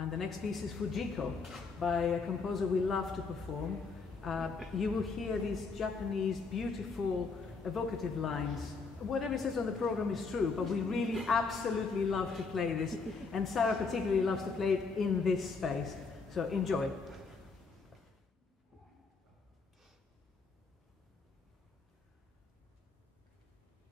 And the next piece is Fujiko by a composer we love to perform. Uh, you will hear these Japanese beautiful evocative lines. Whatever it says on the program is true, but we really absolutely love to play this. And Sarah particularly loves to play it in this space. So enjoy.